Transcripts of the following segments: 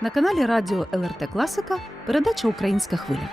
На каналі Радіо ЛРТ Класика передача Українська хвиля.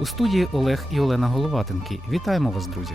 У студії Олег і Олена Головатенки. Вітаємо вас, друзі!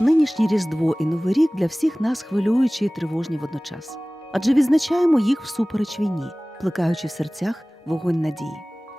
Нинішнє Різдво і Новий рік для всіх нас хвилюючі і тривожні водночас. Адже відзначаємо їх всупереч війні, плекаючи в серцях вогонь надії.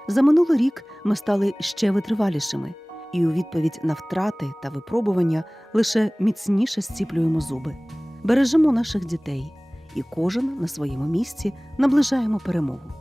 За минулий рік ми стали ще витривалішими, і у відповідь на втрати та випробування лише міцніше зціплюємо зуби, бережемо наших дітей, і кожен на своєму місці наближаємо перемогу.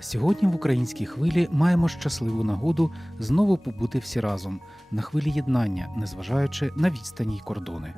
Сьогодні в українській хвилі маємо щасливу нагоду знову побути всі разом на хвилі єднання, незважаючи на відстані й кордони.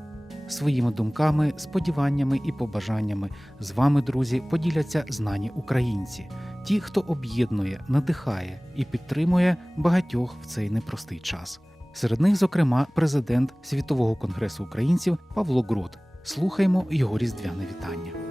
Своїми думками, сподіваннями і побажаннями з вами, друзі, поділяться знані українці, ті, хто об'єднує, надихає і підтримує багатьох в цей непростий час. Серед них, зокрема, президент Світового конгресу українців Павло Грот. Слухаймо його різдвяне вітання.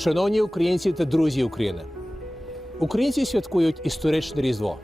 Шановні українці та друзі України, українці святкують історичне Різдво.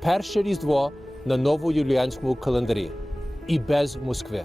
Перше Різдво на новоюліанському календарі і без Москви.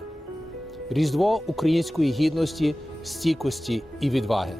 Різдво української гідності, стійкості і відваги.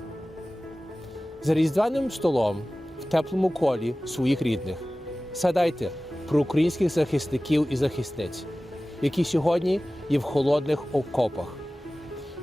За різдвяним столом в теплому колі своїх рідних згадайте про українських захисників і захисниць, які сьогодні є в холодних окопах.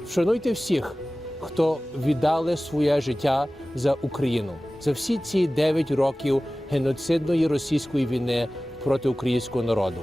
Вшануйте всіх, хто віддали своє життя за Україну за всі ці 9 років геноцидної російської війни проти українського народу.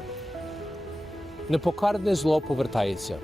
Непокарне зло повертається.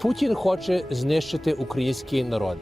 Путін хоче знищити український народ.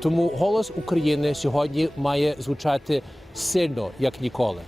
Тому голос України сьогодні має звучати сильно, як ніколи.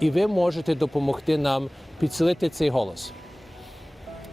І ви можете допомогти нам підсилити цей голос.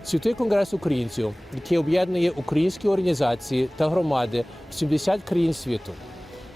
Світовий конгрес українців, який об'єднує українські організації та громади в 70 країн світу.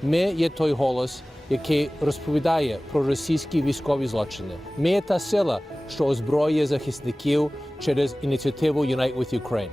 Ми є той голос, який розповідає про російські військові злочини. Ми є та сила, що озброює захисників через ініціативу Unite with Ukraine.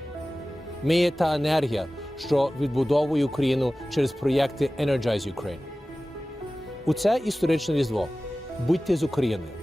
Ми є та енергія, що відбудовує Україну через проєкти Energize Ukraine. У це історичне різдво. Будьте з Україною.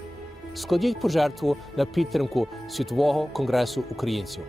Складіть пожертву на підтримку Світового конгресу українців.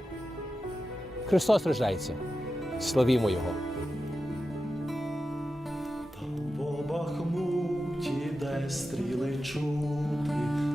Христос рождається. Славімо Його! В Бахмуті, де стріли чути,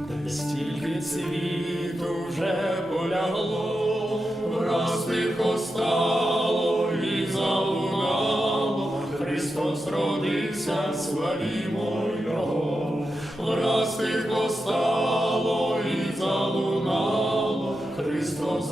де стільки цвіту вже полягло, враз тихо стало і залунало, Христос родився, славімо Його, враз тихо стало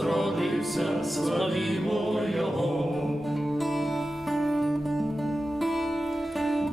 Христос родився, славімо Його.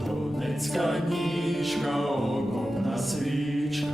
Донецька нічка, окопна свічка,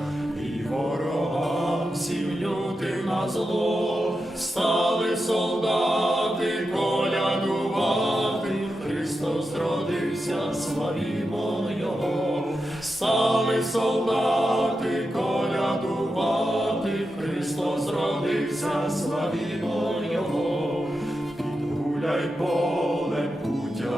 і ворогам всім лютим на зло, стали солдати колядувати, Христос родився, славімо Його, стали солдати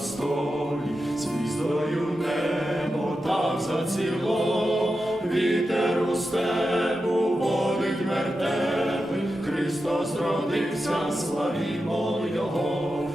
столі, звіздою небо там заціло, вітер у степу водить мертвий, Христос родився, славімо Його,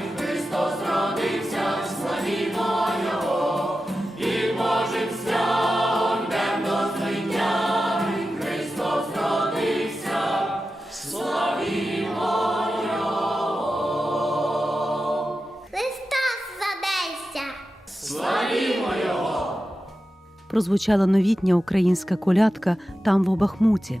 прозвучала новітня українська колядка там в Бахмуті.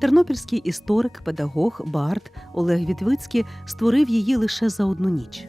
Тернопільський історик, педагог, бард Олег Вітвицький створив її лише за одну ніч.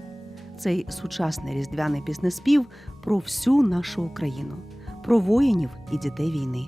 Цей сучасний різдвяний піснеспів про всю нашу Україну, про воїнів і дітей війни,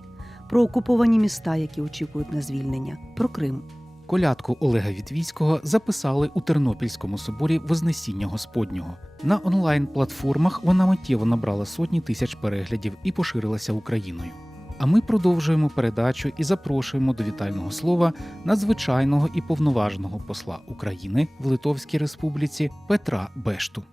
про окуповані міста, які очікують на звільнення, про Крим. Колядку Олега Вітвійського записали у Тернопільському соборі Вознесіння Господнього. На онлайн-платформах вона миттєво набрала сотні тисяч переглядів і поширилася Україною. А ми продовжуємо передачу і запрошуємо до вітального слова надзвичайного і повноважного посла України в Литовській Республіці Петра Бешту.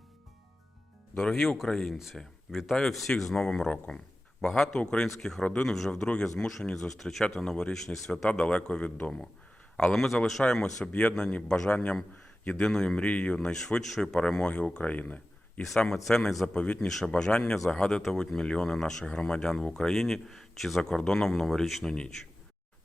Дорогі українці, вітаю всіх з Новим роком. Багато українських родин вже вдруге змушені зустрічати новорічні свята далеко від дому. Але ми залишаємось об'єднані бажанням єдиною мрією найшвидшої перемоги України. І саме це найзаповітніше бажання загадуватимуть мільйони наших громадян в Україні чи за кордоном в новорічну ніч.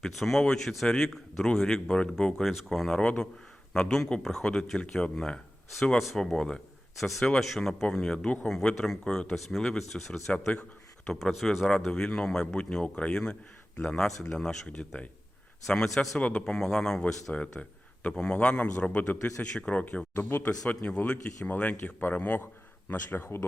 Підсумовуючи цей рік, другий рік боротьби українського народу, на думку приходить тільки одне сила свободи. Це сила, що наповнює духом, витримкою та сміливістю серця тих, хто працює заради вільного майбутнього України для нас і для наших дітей. Саме ця сила допомогла нам вистояти, допомогла нам зробити тисячі кроків, добути сотні великих і маленьких перемог на шляху до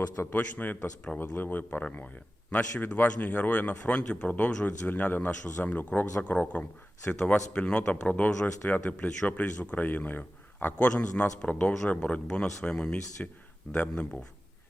остаточної та справедливої перемоги. Наші відважні герої на фронті продовжують звільняти нашу землю крок за кроком. Світова спільнота продовжує стояти пліч-опліч з Україною, а кожен з нас продовжує боротьбу на своєму місці, де б не був.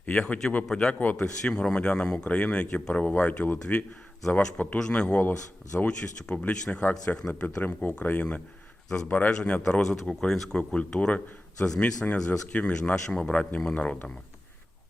І я хотів би подякувати всім громадянам України, які перебувають у Литві, за ваш потужний голос, за участь у публічних акціях на підтримку України, за збереження та розвиток української культури, за зміцнення зв'язків між нашими братніми народами.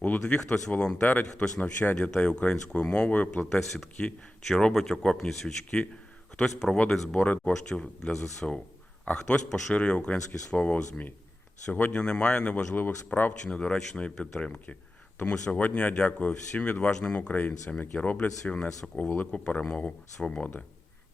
У Литві хтось волонтерить, хтось навчає дітей українською мовою, плете сітки чи робить окопні свічки, хтось проводить збори коштів для ЗСУ, а хтось поширює українське слово у ЗМІ. Сьогодні немає неважливих справ чи недоречної підтримки. Тому сьогодні я дякую всім відважним українцям, які роблять свій внесок у велику перемогу свободи.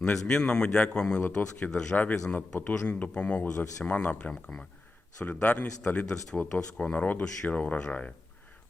Незмінно ми дякуємо Литовській державі за надпотужну допомогу за всіма напрямками. Солідарність та лідерство литовського народу щиро вражає.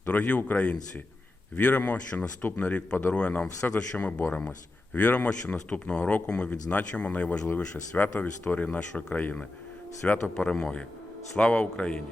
Дорогі українці, віримо, що наступний рік подарує нам все, за що ми боремось. Віримо, що наступного року ми відзначимо найважливіше свято в історії нашої країни свято перемоги. Слава Україні!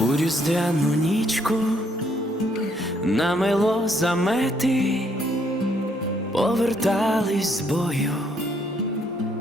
У різдвяну нічку намело замети, повертались з бою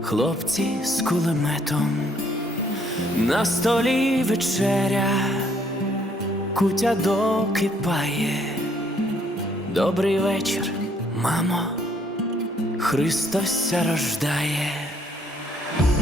хлопці з кулеметом, на столі вечеря, кутя докипає. Добрий вечір, мамо, Христос ся рождає,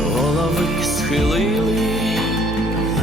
голови схилили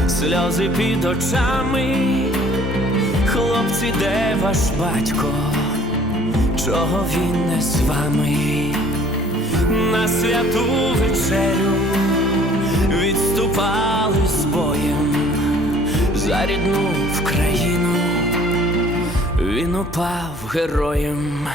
сльози під очами, хлопці, де ваш батько, чого він не з вами? На святу вечерю відступали з боєм за рідну в країну, він упав героєм.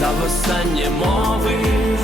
Та востаннє мовив,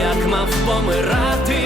як мав помирати,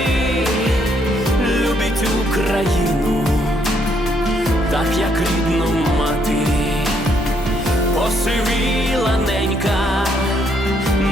любить Україну, так як рідну мати, посивіла ненька,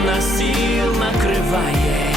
на сіл накриває,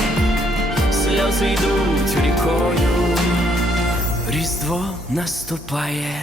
сльози йдуть рікою, різдво наступає,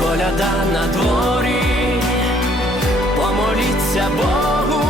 коляда на дворі помоліться Богу,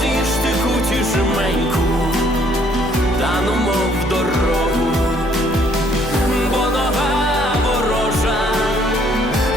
з'їжте куті жменьку, та ну мов дорогу, бо нога ворожа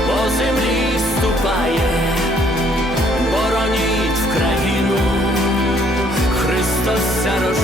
по землі ступає, бороніть в країну, Христос ся рождає,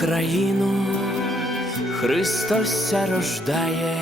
бороніть в країну, Христос рождає.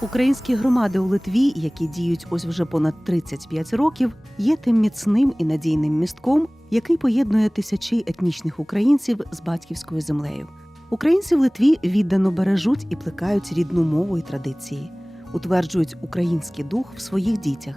Українські громади у Литві, які діють ось вже понад 35 років, є тим міцним і надійним містком, який поєднує тисячі етнічних українців з батьківською землею. Українці в Литві віддано бережуть і плекають рідну мову і традиції, утверджують український дух в своїх дітях,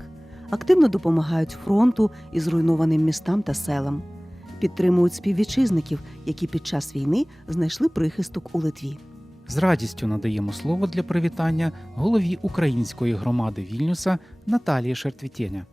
активно допомагають фронту і зруйнованим містам та селам, підтримують співвітчизників, які під час війни знайшли прихисток у Литві. З радістю надаємо слово для привітання голові української громади Вільнюса Наталії Шертвітєня.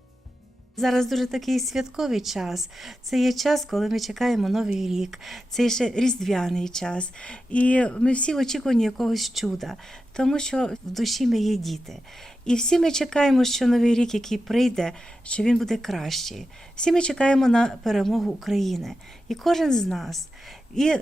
Зараз дуже такий святковий час. Це є час, коли ми чекаємо Новий рік, це ще різдвяний час. І ми всі в очікуванні якогось чуда, тому що в душі ми є діти. І всі ми чекаємо, що Новий рік, який прийде, що він буде кращий. Всі ми чекаємо на перемогу України. І кожен з нас, і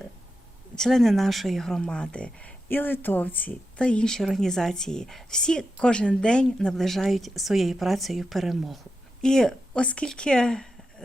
члени нашої громади, і литовці та інші організації, всі кожен день наближають своєю працею перемогу. І оскільки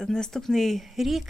наступний рік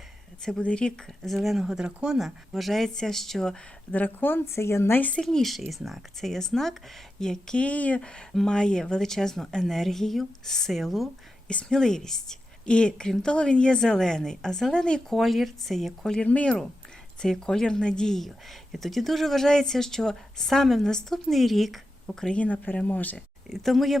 це буде рік зеленого дракона, вважається, що дракон це є найсильніший знак. Це є знак, який має величезну енергію, силу і сміливість. І крім того, він є зелений. А зелений колір це є колір миру, це є колір надії. І тоді дуже вважається, що саме в наступний рік Україна переможе. І тому я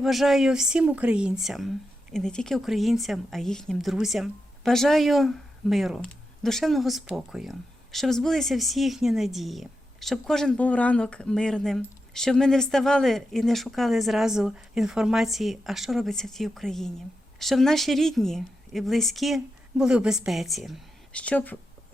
бажаю всім українцям, і не тільки українцям, а їхнім друзям. Бажаю миру, душевного спокою, щоб збулися всі їхні надії, щоб кожен був ранок мирним, щоб ми не вставали і не шукали зразу інформації, а що робиться в тій Україні, щоб наші рідні і близькі були в безпеці, щоб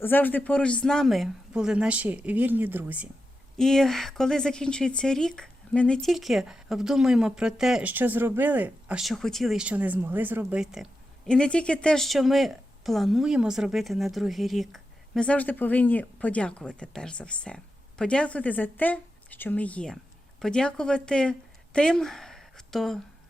завжди поруч з нами були наші вірні друзі. І коли закінчується рік, ми не тільки обдумуємо про те, що зробили, а що хотіли і що не змогли зробити. І не тільки те, що ми плануємо зробити на другий рік, ми завжди повинні подякувати перш за все. Подякувати за те, що ми є. Подякувати тим, хто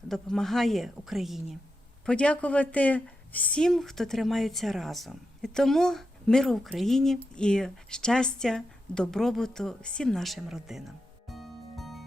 допомагає Україні. Подякувати всім, хто тримається разом. І тому миру Україні і щастя, добробуту всім нашим родинам.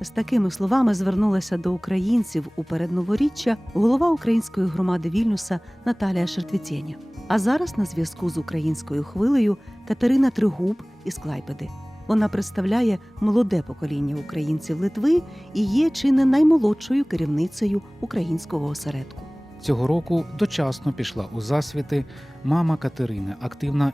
З такими словами звернулася до українців у передноворіччя голова української громади Вільнюса Наталія Шертвітєня. А зараз на зв'язку з українською хвилею Катерина Тригуб із Клайпеди. Вона представляє молоде покоління українців Литви і є чи не наймолодшою керівницею українського осередку. Цього року дочасно пішла у засвіти мама Катерини, активна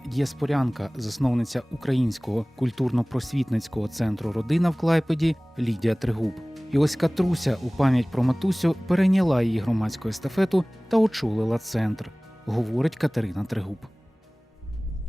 діаспорянка, засновниця українського культурно-просвітницького центру Родина в Клайпеді Лідія Тригуб. І ось Катруся у пам'ять про матусю перейняла її громадську естафету та очолила центр, говорить Катерина Тригуб.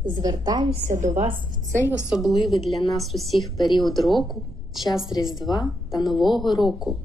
Звертаюся до вас в цей особливий для нас усіх період року, час Різдва та Нового року.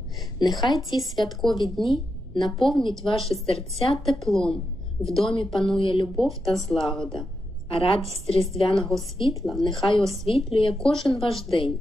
Нехай ці святкові дні наповнять ваші серця теплом, в домі панує любов та злагода, а радість різдвяного світла нехай освітлює кожен ваш день.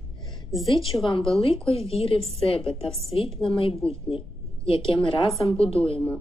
Зичу вам великої віри в себе та в світле майбутнє, яке ми разом будуємо.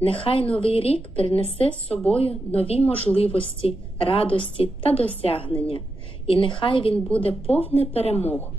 Нехай новий рік принесе з собою нові можливості, радості та досягнення, і нехай він буде повне перемог,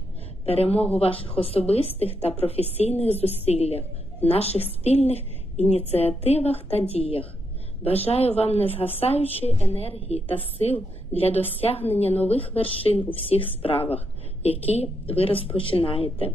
перемог у ваших особистих та професійних зусиллях, в наших спільних ініціативах та діях. Бажаю вам незгасаючої енергії та сил для досягнення нових вершин у всіх справах, які ви розпочинаєте.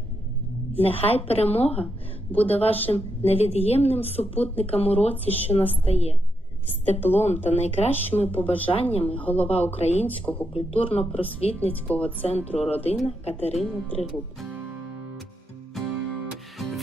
Нехай перемога буде вашим невід'ємним супутником у році, що настає. З теплом та найкращими побажаннями голова Українського культурно-просвітницького центру Родина Катерина Тригуб.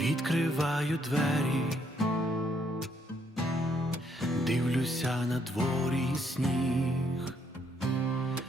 Відкриваю двері, дивлюся на дворі сніг,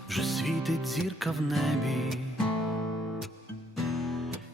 вже світить зірка в небі,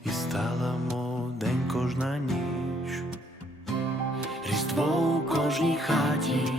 і стала мов день кожна ніч, різдво у кожній хаті,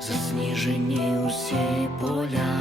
засніжені усі поля,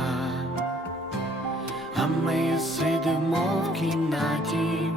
а ми сидимо в кімнаті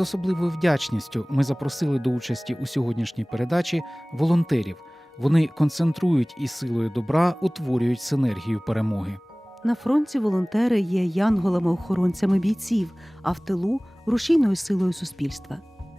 З особливою вдячністю ми запросили до участі у сьогоднішній передачі волонтерів. Вони концентрують і силою добра утворюють синергію перемоги. На фронті волонтери є янголами-охоронцями бійців, а в тилу рушійною силою суспільства.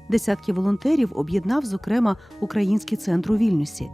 Десятки волонтерів об'єднав, зокрема, Український центр у Вільнюсі.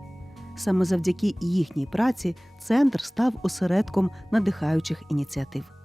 Саме завдяки їхній праці центр став осередком надихаючих ініціатив.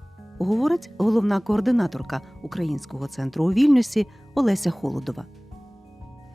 Говорить головна координаторка Українського центру у Вільнюсі Олеся Холодова.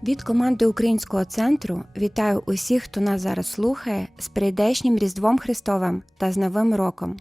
Від команди Українського центру вітаю усіх, хто нас зараз слухає з прийдешнім Різдвом Христовим та з Новим роком.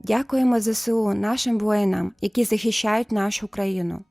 Дякуємо ЗСУ нашим воїнам, які захищають нашу країну.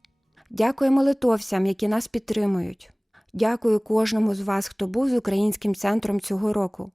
Дякуємо литовцям, які нас підтримують. Дякую кожному з вас, хто був з українським центром цього року,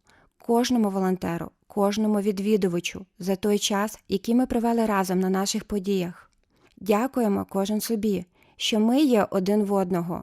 кожному волонтеру, кожному відвідувачу за той час, який ми провели разом на наших подіях. Дякуємо кожен собі, що ми є один в одного.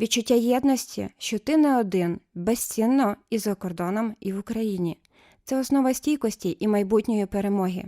Відчуття єдності, що ти не один, безцінно і за кордоном, і в Україні. Це основа стійкості і майбутньої перемоги.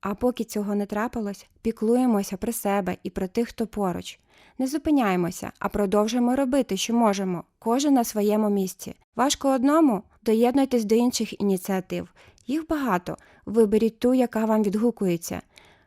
А поки цього не трапилось, піклуємося про себе і про тих, хто поруч. Не зупиняємося, а продовжуємо робити, що можемо, кожен на своєму місці. Важко одному доєднуйтесь до інших ініціатив. Їх багато. Виберіть ту, яка вам відгукується.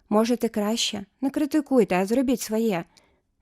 Можете краще, не критикуйте, а зробіть своє.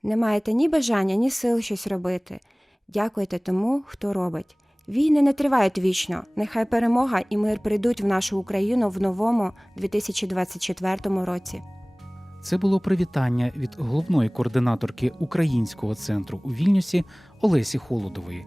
Не маєте ні бажання, ні сил щось робити. Дякуйте тому, хто робить. Війни не тривають вічно. Нехай перемога і мир прийдуть в нашу Україну в новому 2024 році. Це було привітання від головної координаторки Українського центру у Вільнюсі Олесі Холодової.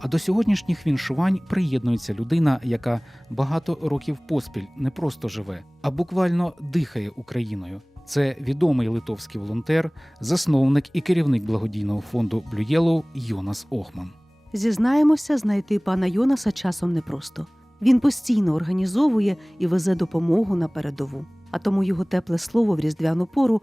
А до сьогоднішніх віншувань приєднується людина, яка багато років поспіль не просто живе, а буквально дихає Україною. Це відомий литовський волонтер, засновник і керівник благодійного фонду Yellow Йонас Охман. Зізнаємося, знайти пана Йонаса часом непросто. Він постійно організовує і везе допомогу на передову, а тому його тепле слово в різдвяну пору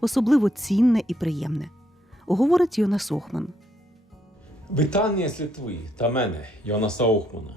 особливо цінне і приємне. Говорить Йонас Охман. Вітання з Литви та мене, Йонаса Охмана.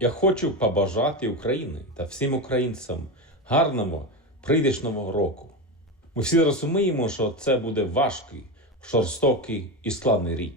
Я хочу побажати Україні та всім українцям гарного прийдешного року. Ми всі розуміємо, що це буде важкий, жорстокий і складний рік.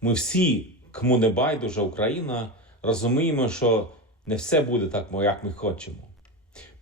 Ми всі, кому не байдужа Україна, розуміємо, що не все буде так, як ми хочемо.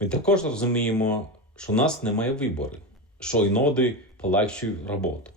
Ми також розуміємо, що у нас немає вибору, що іноді полегшують роботу.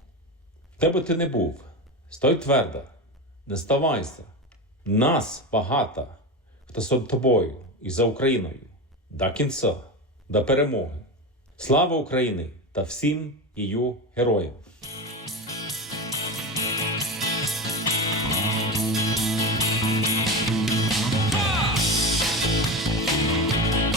Де би ти не був, стой твердо, не ставайся. Нас багато, хто з тобою і за Україною до кінця, до перемоги. Слава Україні та всім її героям!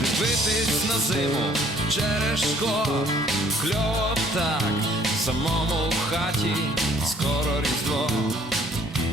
Дивитись на зиму через шкло, кльово так, самому в хаті, скоро різдво,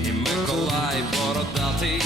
і Миколай бородатий.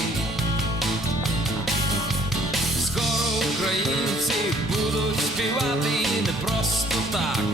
Скоро українці будуть співати. Не просто так,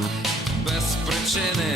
без причини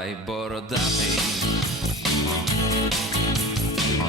і бородатий.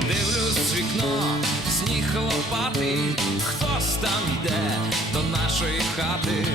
Дивлюсь вікно, сніг лопатий, хтось там йде до нашої хати,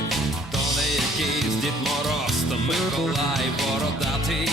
то не якийсь Дід Мороз, то Миколай бородатий.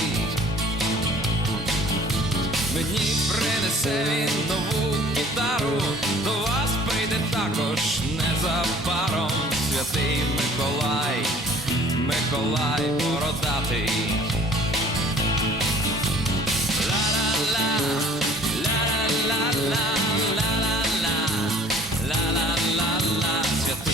Мені принесе він нову гітару, до вас прийде також незабаром святий Миколай, Миколай бородатий.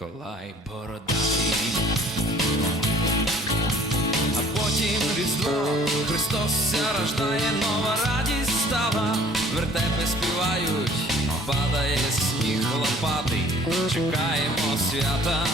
Миколай, бородатий. А потім Різдво, Христос рождає, нова радість стала, вертепи співають, падає сніг лопатий, чекаємо свята.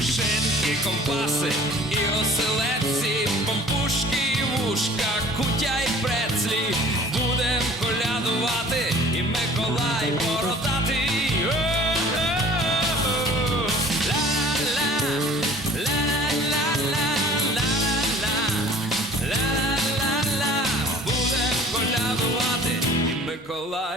Шинки, ковбаси і оселедці,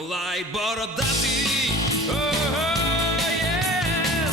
Миколай бородатий.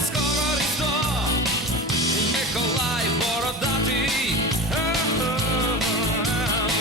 Скоро різдво, Миколай бородатий.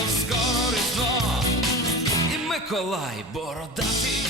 Скоро Миколай бородатий.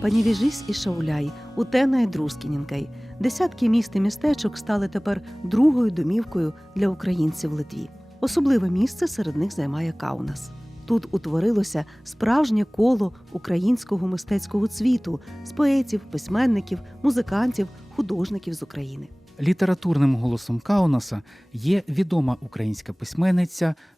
Панівіжись і Шауляй, Утена і Друскінінкай. Десятки міст і містечок стали тепер другою домівкою для українців в Литві. Особливе місце серед них займає Каунас. Тут утворилося справжнє коло українського мистецького цвіту з поетів, письменників, музикантів, художників з України. Літературним голосом Каунаса є відома українська письменниця,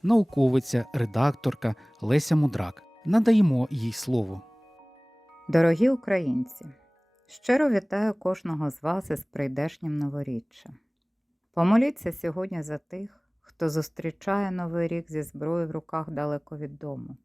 науковиця, редакторка Леся Мудрак. Надаємо їй слово. Дорогі українці, щиро вітаю кожного з вас із прийдешнім новоріччям. Помоліться сьогодні за тих, хто зустрічає новий рік зі зброєю в руках далеко від дому.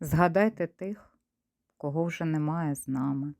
Згадайте тих, кого вже немає з нами.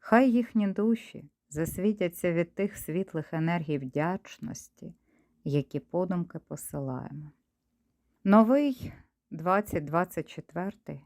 Хай їхні душі засвітяться від тих світлих енергій вдячності, які подумки посилаємо. Новий 2024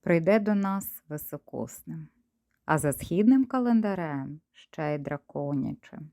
прийде до нас високосним, а за східним календарем ще й драконячим.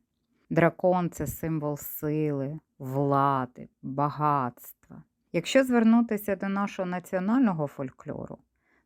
Дракон це символ сили, влади, багатства. Якщо звернутися до нашого національного фольклору,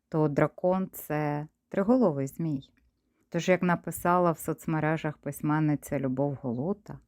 то дракон це триголовий змій. Тож, як написала в соцмережах письменниця Любов Голота,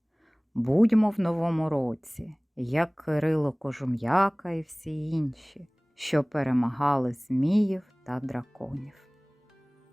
будьмо в новому році, як Кирило Кожум'яка і всі інші, що перемагали зміїв та драконів.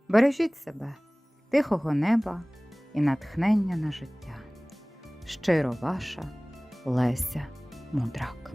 Бережіть себе, тихого неба і натхнення на життя. Щиро ваша Леся Мудрак.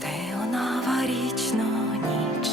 Ти у новорічну ніч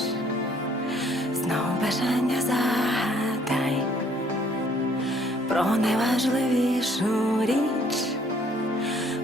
знов бажання загадай про найважливішу річ.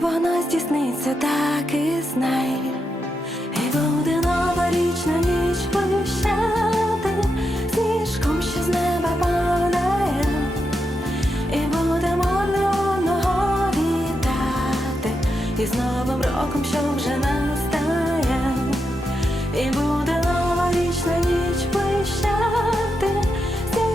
Воно здійсниться, так і знай.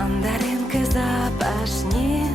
Мандаринки запашні,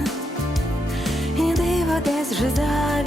і диво десь вже за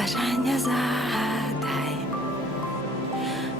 бажання загадай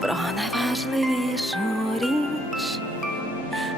про найважливішу річ,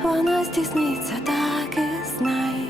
вона здійсниться, так і знай,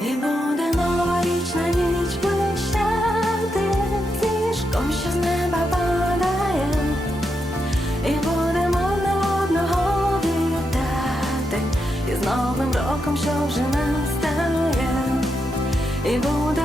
і буде новорічна ніч блищати, сніжком, що з неба падає, і будемо не одного вітати, і з новим роком, що вже настає, і буде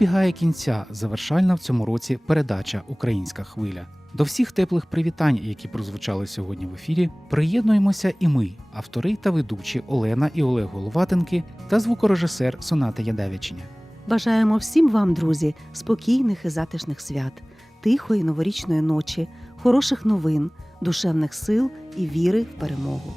Добігає кінця завершальна в цьому році передача Українська хвиля. До всіх теплих привітань, які прозвучали сьогодні в ефірі, приєднуємося і ми, автори та ведучі Олена і Олег Головатенки та звукорежисер Соната Ядевичення. Бажаємо всім вам, друзі, спокійних і затишних свят, тихої новорічної ночі, хороших новин, душевних сил і віри в перемогу.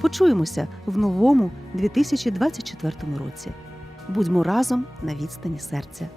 Почуємося в новому 2024 році. Будьмо разом на відстані серця.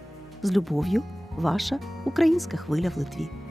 З любов'ю, ваша українська хвиля в Литві.